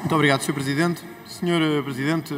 Muito obrigado, Sr. Presidente. Sr. Presidente,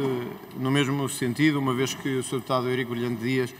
no mesmo sentido, uma vez que o Sr. Deputado Eurico Brilhante Dias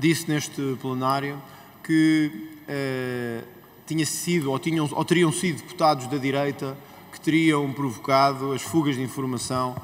disse neste plenário que eh, tinha sido ou, tinham, ou teriam sido deputados da direita que teriam provocado as fugas de informação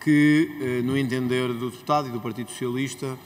que, eh, no entender do deputado e do Partido Socialista,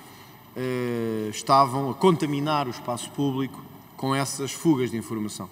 eh, estavam a contaminar o espaço público com essas fugas de informação.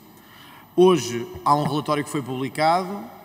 Hoje há um relatório que foi publicado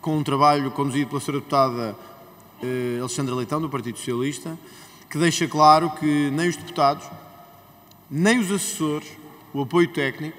com um trabalho conduzido pela Sra. Deputada eh, Alexandra Leitão, do Partido Socialista, que deixa claro que nem os deputados, nem os assessores, o apoio técnico,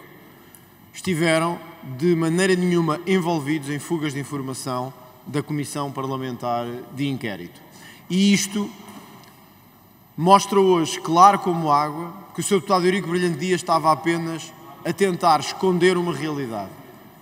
estiveram de maneira nenhuma envolvidos em fugas de informação da Comissão Parlamentar de Inquérito. E isto mostra hoje, claro como água, que o Sr. Deputado Eurico Brilhante Dias estava apenas a tentar esconder uma realidade,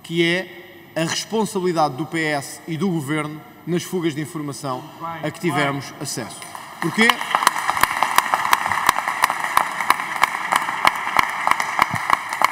que é a responsabilidade do PS e do Governo nas fugas de informação a que tivemos acesso. Porquê?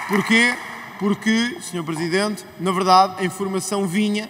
Porquê? Porque, Sr. Presidente, na verdade, a informação vinha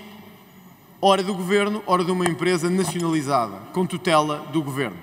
ora do Governo, ora de uma empresa nacionalizada, com tutela do Governo.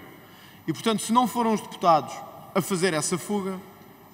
E, portanto, se não foram os deputados a fazer essa fuga,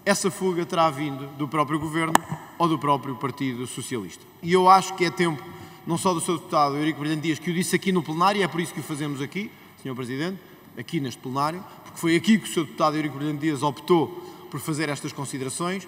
essa fuga terá vindo do próprio Governo ou do próprio Partido Socialista. E eu acho que é tempo, não só do Sr. Deputado Eurico Brilhante Dias, que o disse aqui no plenário, e é por isso que o fazemos aqui, Sr. Presidente, aqui neste plenário, porque foi aqui que o Sr. Deputado Eurico Brilhante Dias optou por fazer estas considerações,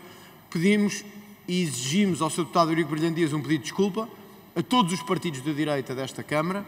pedimos e exigimos ao Sr. Deputado Eurico Brilhante Dias um pedido de desculpa a todos os partidos da direita desta Câmara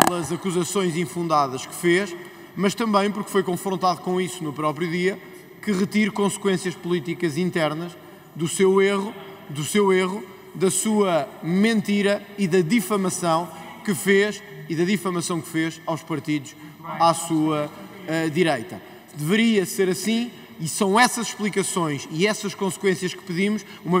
pelas acusações infundadas que fez, mas também porque foi confrontado com isso no próprio dia que retire consequências políticas internas do seu erro, do seu erro, da sua mentira e da difamação que fez e da difamação que fez aos partidos à sua uh, direita. Deveria ser assim e são essas explicações e essas consequências que pedimos, uma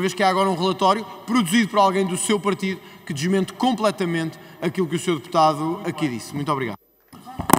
vez que há agora um relatório produzido por alguém do seu partido que desmente completamente aquilo que o seu deputado aqui disse. Muito obrigado.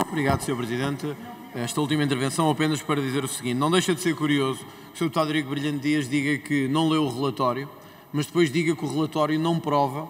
Obrigado, Sr. Presidente esta última intervenção apenas para dizer o seguinte: não deixa de ser curioso que o Sr. Deputado Rodrigo Brilhante Dias diga que não leu o relatório, mas depois diga que o relatório não prova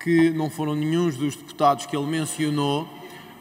que não foram nenhum dos deputados que ele mencionou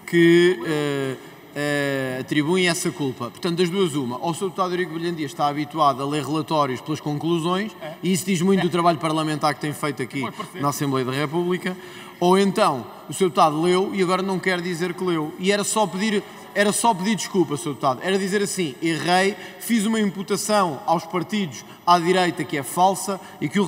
que uh, uh, atribuem essa culpa. Portanto, das duas, uma. Ou o Sr. Deputado Eurico Brilhante Dias está habituado a ler relatórios pelas conclusões, e isso diz muito do trabalho parlamentar que tem feito aqui na Assembleia da República, ou então o Sr. Deputado leu e agora não quer dizer que leu. E era só pedir era só pedir desculpa, Sr. Deputado. Era dizer assim: errei, fiz uma imputação aos partidos à direita que é falsa e que o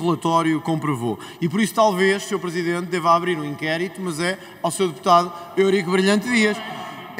relatório comprovou. E por isso, talvez, Sr. Presidente, deva abrir um inquérito, mas é ao Sr. Deputado Eurico Brilhante Dias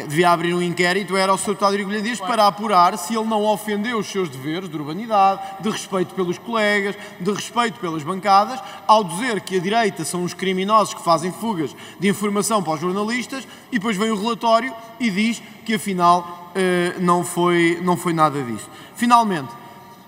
devia abrir um inquérito era ao Sr. Deputado Eurico Dias para apurar se ele não ofendeu os seus deveres de urbanidade, de respeito pelos colegas, de respeito pelas bancadas, ao dizer que a direita são os criminosos que fazem fugas de informação para os jornalistas e depois vem o relatório e diz que afinal eh, não foi, não foi nada disso. Finalmente,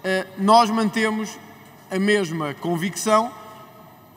eh, nós mantemos a mesma convicção,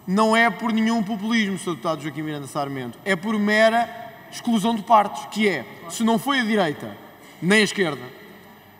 não é por nenhum populismo, Sr. Deputado Joaquim Miranda Sarmento, é por mera exclusão de partes, que é, se não foi a direita nem a esquerda,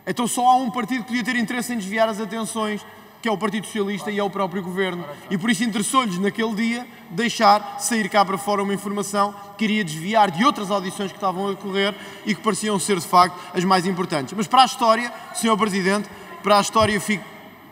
então só há um partido que podia ter interesse em desviar as atenções, que é o Partido Socialista e é o próprio Governo. E por isso interessou-lhes naquele dia deixar sair cá para fora uma informação que iria desviar de outras audições que estavam a decorrer e que pareciam ser de facto as mais importantes. Mas para a história, Sr. Presidente, para a história fica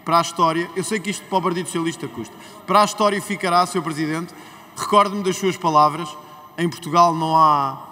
para a história, eu sei que isto para o Partido Socialista custa, para a história ficará, Sr. Presidente, recordo-me das suas palavras, em Portugal não há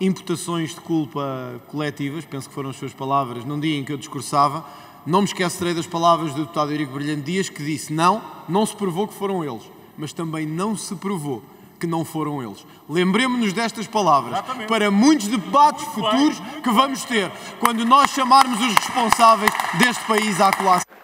imputações de culpa coletivas, penso que foram as suas palavras, num dia em que eu discursava. Não me esquecerei das palavras do deputado Eurico Brilhante Dias, que disse: não, não se provou que foram eles, mas também não se provou que não foram eles. Lembremos-nos destas palavras Exatamente. para muitos debates futuros que vamos ter quando nós chamarmos os responsáveis deste país à colação.